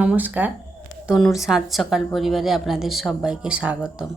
নমস্কার। তনুর সাত সকাল পরিবারে আপনাদের সবাইকে স্বাগতম।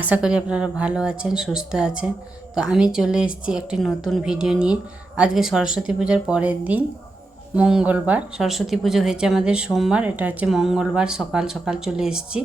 আশা করি আপনারা ভালো আছেন, সুস্থ আছেন। তো আমি চলে এসেছি একটি নতুন ভিডিও নিয়ে। আজকে সরস্বতী পূজার পরের দিন, মঙ্গলবার। সরস্বতী পুজো হয়েছে আমাদের সোমবার, এটা হচ্ছে মঙ্গলবার সকাল সকাল চলে এসেছি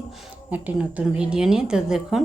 একটি নতুন ভিডিও নিয়ে। তো দেখুন,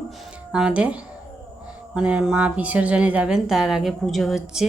আমাদের মানে মা বিসর্জনে যাবেন, তার আগে পুজো হচ্ছে।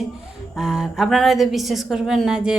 আর আপনারা হয়তো বিশ্বাস করবেন না যে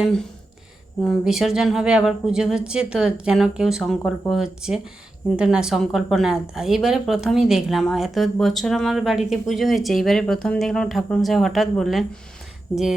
বিসর্জন হবে, আবার পুজো হচ্ছে, তো যেন কেউ সংকল্প হচ্ছে। কিন্তু না, সংকল্প না। এইবারে প্রথমেই দেখলাম এত বছর আমার বাড়িতে পুজো হয়েছে, এইবারে প্রথম দেখলাম ঠাকুরমশাই হঠাৎ বললেন যে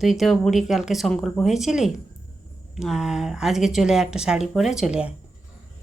তুই তো বুড়ি কালকে সংকল্প হয়েছিলি, আর আজকে চলে একটা শাড়ি পরে চলে আয়।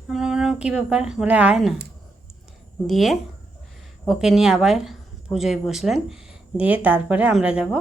আমরা বললাম, কী ব্যাপার? বলে, আয় না। দিয়ে ওকে নিয়ে আবার পুজোয় বসলেন। দিয়ে তারপরে আমরা যাব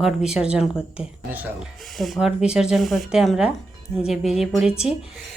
ঘট বিসর্জন করতে। তো ঘট বিসর্জন করতে আমরা নিজে বেরিয়ে পড়েছি।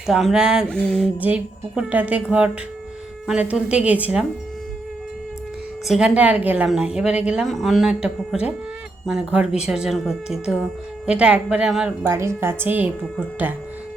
তো আমরা যেই পুকুরটাতে ঘট মানে তুলতে গিয়েছিলাম সেখানটায় আর গেলাম না। এবারে গেলাম অন্য একটা পুকুরে মানে ঘট বিসর্জন করতে। তো এটা একবারে আমার বাড়ির কাছেই এই পুকুরটা।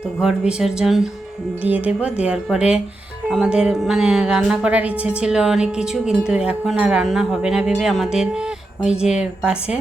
তো ঘট বিসর্জন দিয়ে দেব। দেওয়ার পরে আমাদের মানে রান্না করার ইচ্ছে ছিল অনেক কিছু কিন্তু এখন আর রান্না হবে না ভেবে আমাদের ওই যে পাশে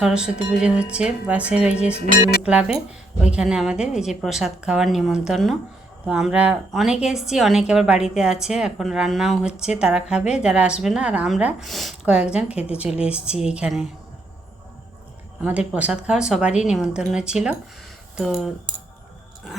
সরস্বতী পুজো হচ্ছে পাশের ওই যে ক্লাবে, ওইখানে আমাদের এই যে প্রসাদ খাওয়ার নিমন্ত্রণ। তো আমরা অনেকে এসেছি, অনেকে আবার বাড়িতে আছে, এখন রান্নাও হচ্ছে, তারা খাবে, যারা আসবে না, আর আমরা কয়েকজন খেতে চলে এসেছি এইখানে। আমাদের প্রসাদ খাওয়ার সবারই নিমন্ত্রণ ছিল। তো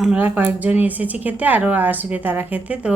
আমরা কয়েকজন এসেছি খেতে, আরও আসবে তারা খেতে। তো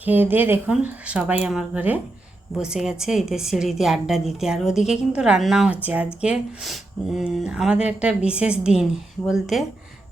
খেয়ে দিয়ে দেখুন সবাই আমার ঘরে। বসে গেছে, এতে সিঁড়িতে আড্ডা দিতে। আর ওদিকে কিন্তু রান্না হচ্ছে। আজকে আমাদের একটা বিশেষ দিন বলতে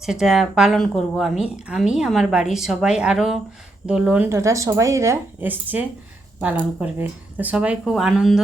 সেটা পালন করব আমি। আমি, আমার বাড়ির সবাই আরও দোলন টোটা সবাই এরা এসছে পালন করবে। তো সবাই খুব আনন্দ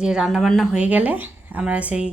যে রান্নাবান্না হয়ে গেলে আমরা সেই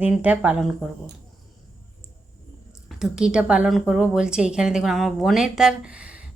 দিনটা পালন করব। তো কীটা পালন করব বলছে এইখানে দেখুন, আমার বোনের তার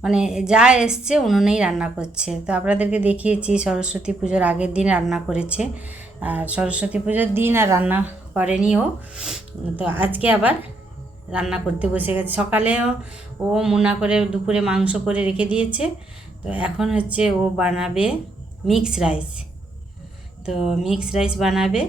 মানে যা এসছে উনুনেই রান্না করছে। তো আপনাদেরকে দেখিয়েছি সরস্বতী পুজোর আগের দিন রান্না করেছে। আর সরস্বতী পুজোর দিন আর রান্না করেনি ও। তো আজকে আবার রান্না করতে বসে গেছে। সকালেও ও মুনা করে দুপুরে মাংস করে রেখে দিয়েছে। তো এখন হচ্ছে ও বানাবে মিক্স রাইস। তো মিক্স রাইস বানাবে।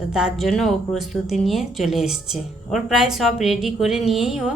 তো তার জন্য ও প্রস্তুতি নিয়ে চলে এসছে। ওর প্রায় সব রেডি করে নিয়েই ও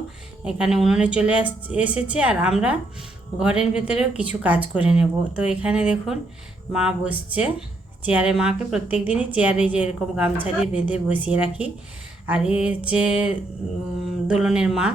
এখানে উনুনে চলে এসেছে আর আমরা ঘরের ভেতরেও কিছু কাজ করে নেব। তো এখানে দেখুন মা বসছে। চেয়ারে মাকে প্রত্যেক দিনই চেয়ারে যে এরকম গামছা দিয়ে বেঁধে বসিয়ে রাখি। আর এই হচ্ছে দোলনের মা।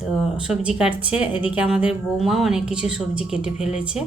তো সবজি কাটছে। এদিকে আমাদের বৌমাও অনেক কিছু সবজি কেটে ফেলেছে।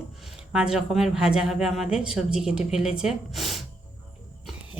পাঁচ রকমের ভাজা হবে আমাদের, সবজি কেটে ফেলেছে।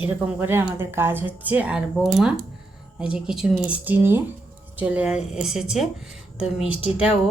এরকম করে আমাদের কাজ হচ্ছে। আর বৌমা, এই যে কিছু মিষ্টি নিয়ে চলে এসেছে। তো মিষ্টিটা ও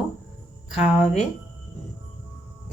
খাওয়াবে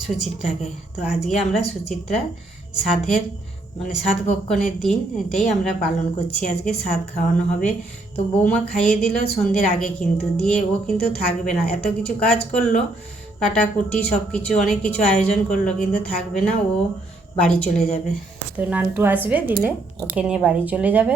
সুচিত্রাকে। তো আজকে আমরা সুচিত্রার সাধের মানে সাত ভক্ষণের দিন, এটাই আমরা পালন করছি আজকে সাত খাওয়ানো হবে। তো বৌমা খাইয়ে দিল সন্ধ্যের আগে কিন্তু, দিয়ে ও কিন্তু থাকবে না। এত কিছু কাজ করল, কাটাকুটি সব কিছু অনেক কিছু আয়োজন করল, কিন্তু থাকবে না। ও বাড়ি চলে যাবে। তো নান্টু আসবে দিলে ওকে নিয়ে বাড়ি চলে যাবে।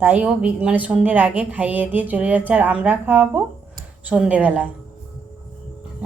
তাই ও মানে সন্ধ্যের আগে খাইয়ে দিয়ে চলে যাচ্ছে আর আমরা খাওয়াবো সন্ধেবেলায়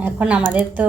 এখন আমাদের তো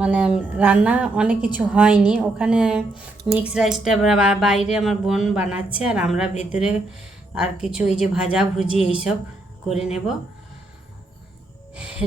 মানে রান্না অনেক কিছু হয়নি। ওখানে মিক্স রাইসটা বাইরে আমার বোন বানাচ্ছে আর আমরা ভেতরে আর কিছু এই যে ভাজা ভুজি এইসব করে নেব।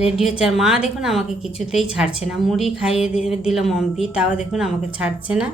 রেডি হচ্ছে। আর মা দেখুন আমাকে কিছুতেই ছাড়ছে না। মুড়ি খাইয়ে দিল মম্পি, তাও দেখুন আমাকে ছাড়ছে না।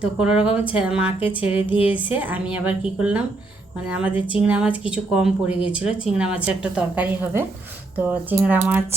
তো কোনো রকম মাকে ছেড়ে দিয়ে এসে আমি আবার কি করলাম মানে আমাদের চিংড়া মাছ কিছু কম পড়ে গিয়েছিল। চিংড়া মাছের একটা তরকারি হবে। তো চিংড়া মাছ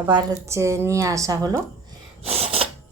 আবার হচ্ছে নিয়ে আসা হলো।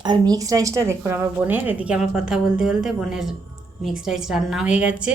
আর মিক্স রাইসটা দেখুন আমার বোনের। এদিকে আমার কথা বলতে বলতে বোনের মিক্স রাইস রান্না হয়ে গেছে।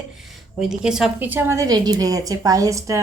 ওইদিকে সব কিছু আমাদের রেডি হয়ে গেছে। পায়েসটা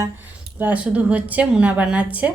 শুধু হচ্ছে মুনা বানাচ্ছে।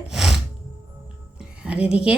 আর এদিকে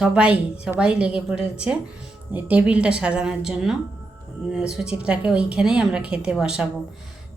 সবাই সবাই লেগে পড়েছে। টেবিলটা সাজানোর জন্য। সুচিত্রাকে ওইখানেই আমরা খেতে বসাবো।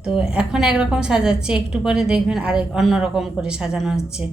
তো এখন একরকম সাজাচ্ছে, একটু পরে দেখবেন আরেক, অন্যরকম করে সাজানো হচ্ছে।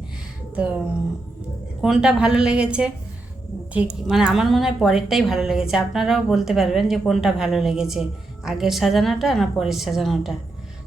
তো কোনটা ভালো লেগেছে? ঠিক মানে আমার মনে হয় পরেরটাই ভালো লেগেছে। আপনারাও বলতে পারবেন যে কোনটা ভালো লেগেছে। আগের সাজানোটা না পরের সাজানোটা?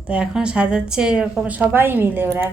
তো এখন সাজাচ্ছে এরকম সবাই মিলে, ওরা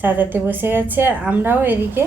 সাজাতে বসে গেছে। আমরাও এদিকে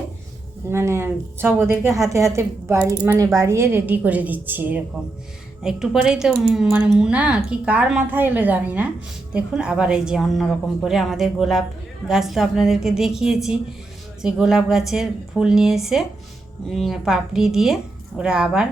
মানে সব ওদেরকে হাতে হাতে বাড়ি মানে বাড়িয়ে রেডি করে দিচ্ছি এরকম। একটু পরেই তো মানে মুনা, কি, কার মাথায় এলো জানি না। দেখুন, আবার এই যে অন্যরকম করে আমাদের গোলাপ গাছ তো আপনাদেরকে দেখিয়েছি। সেই গোলাপ গাছের ফুল নিয়ে এসে পাপড়ি দিয়ে ওরা আবার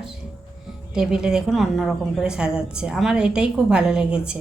টেবিলে দেখুন অন্যরকম করে সাজাচ্ছে। আমার এটাই খুব ভালো লেগেছে।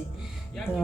তো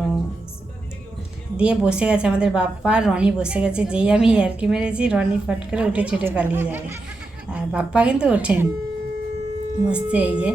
দিয়ে বসে গেছে, আমাদের বাপ্পা রনি বসে গেছে। যেই আমি ইয়ারকি মেরেছি, রনি ফট করে উঠে ছুটে পালিয়ে যাবে আর বাপ্পা কিন্তু ওঠেন। বসছে এই যে,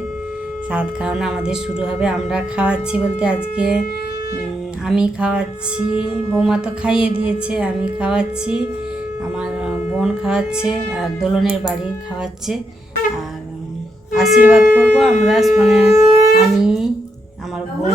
সাত খাওয়ানো আমাদের শুরু হবে। আমরা খাওয়াচ্ছি বলতে আজকে আমি খাওয়াচ্ছি, বৌমা তো খাইয়ে দিয়েছে, আমি খাওয়াচ্ছি, আমার বোন খাওয়াচ্ছে, আর দোলনের বাড়ি খাওয়াচ্ছে। আর আশীর্বাদ করব আমরা মানে আমি, আমার বোন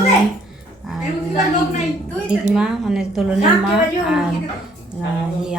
দিদিমা মানে দোলনের মা আর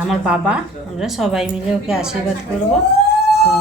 আমার বাবা, আমরা সবাই মিলে ওকে আশীর্বাদ করব। তো,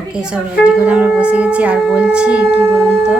ওকে সব রেডি করে আমরা বসে গেছি। আর বলছি, কি বলুন তো?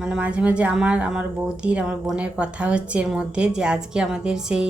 মানে মাঝে মাঝে আমার আমার বৌদির, আমার বোনের কথা হচ্ছে এর মধ্যে যে আজকে আমাদের সেই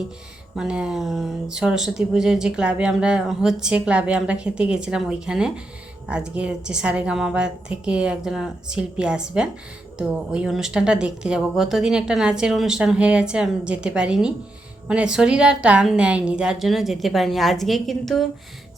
মানে সরস্বতী পুজোর যে ক্লাবে আমরা, হচ্ছে ক্লাবে আমরা খেতে গেছিলাম ওইখানে। আজকে হচ্ছে সারেগামাবাদ থেকে একজন শিল্পী আসবেন। তো ওই অনুষ্ঠানটা দেখতে যাব। গতদিন একটা নাচের অনুষ্ঠান হয়ে গেছে, আমি যেতে পারিনি। মানে শরীর আর টান নেয়নি, যার জন্য যেতে পারিনি। আজকে কিন্তু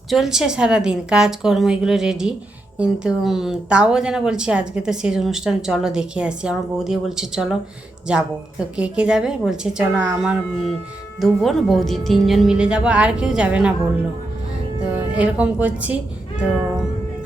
চলছে সারাদিন, কাজকর্ম এগুলো রেডি কিন্তু তাও যেন বলছি আজকে তো শেষ অনুষ্ঠান, চলো দেখে আসি। আমার বৌদিও বলছে, চলো যাব। তো কে কে যাবে? বলছে, চলো আমার দু বোন, বৌদি তিনজন মিলে যাব, আর কেউ যাবে না, বলল। তো এরকম করছি। তো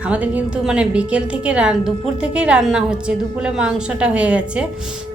আমাদের কিন্তু মানে বিকেল থেকে রান, দুপুর থেকেই রান্না হচ্ছে। দুপুরে মাংসটা হয়ে গেছে।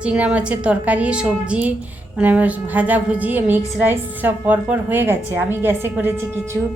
চিংড়া মাছের তরকারি, সবজি মানে ভাজা ভুজি মিক্স রাইস সব পরপর হয়ে গেছে। আমি গ্যাসে করেছি কিছু।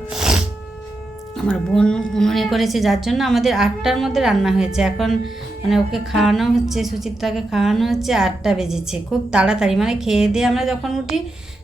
আমার বোন উনুনে করেছে যার জন্য আমাদের আটটার মধ্যে রান্না হয়েছে। এখন মানে ওকে খাওয়ানো হচ্ছে, সুচিত্রাকে খাওয়ানো হচ্ছে, আটটা বেজেছে। খুব তাড়াতাড়ি। মানে খেয়ে দিয়ে আমরা যখন উঠি,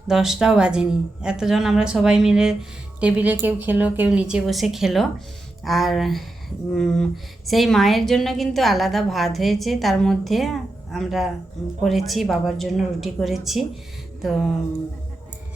দশটাও বাজেনি। এতজন আমরা সবাই মিলে টেবিলে কেউ খেলো, কেউ নিচে বসে খেলো। আর সেই মায়ের জন্য কিন্তু আলাদা ভাত হয়েছে। তার মধ্যে আমরা করেছি, বাবার জন্য রুটি করেছি। তো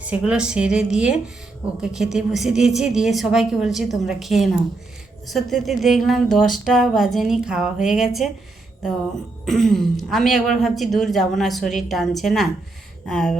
সেগুলো সেরে দিয়ে ওকে খেতে বসে দিয়েছি। দিয়ে সবাইকে বলছি, তোমরা খেয়ে নাও। সত্যি দেখলাম দশটা বাজেনি, খাওয়া হয়ে গেছে। তো আমি একবার ভাবছি, দূর যাব না, শরীর টানছে না। আর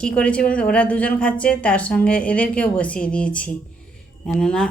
কী করেছি বলতে ওরা দুজন খাচ্ছে, তার সঙ্গে এদেরকেও বসিয়ে দিয়েছি। কেননা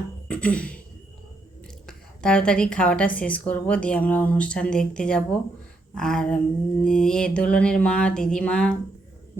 তাড়াতাড়ি খাওয়াটা শেষ করব দিয়ে আমরা অনুষ্ঠান দেখতে যাব। আর এ দোলনের মা দিদিমা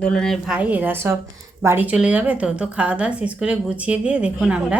দোলনের ভাই এরা সব বাড়ি চলে যাবে তো তো খাওয়া দাওয়া শেষ করে গুছিয়ে দিয়ে দেখুন আমরা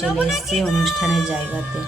চলে এসেছি অনুষ্ঠানের জায়গাতে।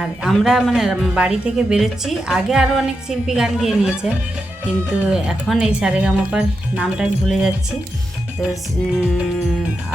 আর আমরা মানে বাড়ি থেকে বেরোচ্ছি। আগে আরও অনেক শিল্পী গান গেয়ে নিয়েছে কিন্তু এখন এই সারেগামাপার নামটা ভুলে যাচ্ছি। তো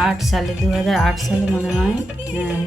আট সালে দু হাজার আট সালে মনে হয় হ্যাঁ,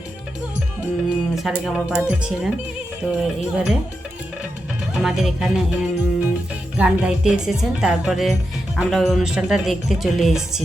সারেগামাপাতে ছিলেন। তো এইবারে আমাদের এখানে গান গাইতে এসেছেন। তারপরে আমরা ওই অনুষ্ঠানটা দেখতে চলে এসেছি।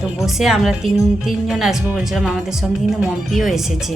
তো বসে আমরা তিন, তিনজন আসব বলছিলাম, আমাদের সঙ্গে কিন্তু মম্পিও এসেছে।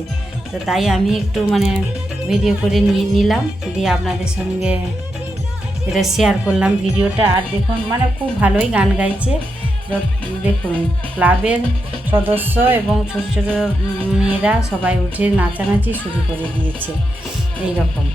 তো তাই আমি একটু মানে ভিডিও করে নিয়ে নিলাম, দিয়ে আপনাদের সঙ্গে এটা শেয়ার করলাম ভিডিওটা। আর দেখুন মানে খুব ভালোই গান গাইছে। দেখুন, ক্লাবের সদস্য এবং ছোটো ছোটো মেয়েরা সবাই উঠে নাচানাচি শুরু করে দিয়েছে এই রকম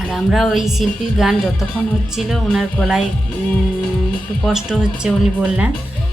আর আমরা ওই শিল্পীর গান যতক্ষণ হচ্ছিল, ওনার গলায় একটু কষ্ট হচ্ছে উনি বললেন।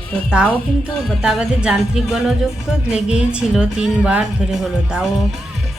তো তাও কিন্তু, তা বাদে যান্ত্রিক গোলযোগ তো লেগেই ছিল, তিনবার ধরে হলো। তাও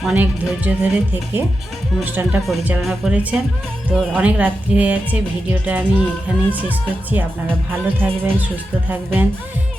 অনেক ধৈর্য ধরে থেকে অনুষ্ঠানটা পরিচালনা করেছেন। তো অনেক রাত্রি হয়ে যাচ্ছে, ভিডিওটা আমি এখানেই শেষ করছি। আপনারা ভালো থাকবেন, সুস্থ থাকবেন।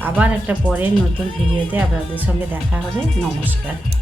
আবার একটা পরের নতুন ভিডিওতে আপনাদের সঙ্গে দেখা হবে। নমস্কার।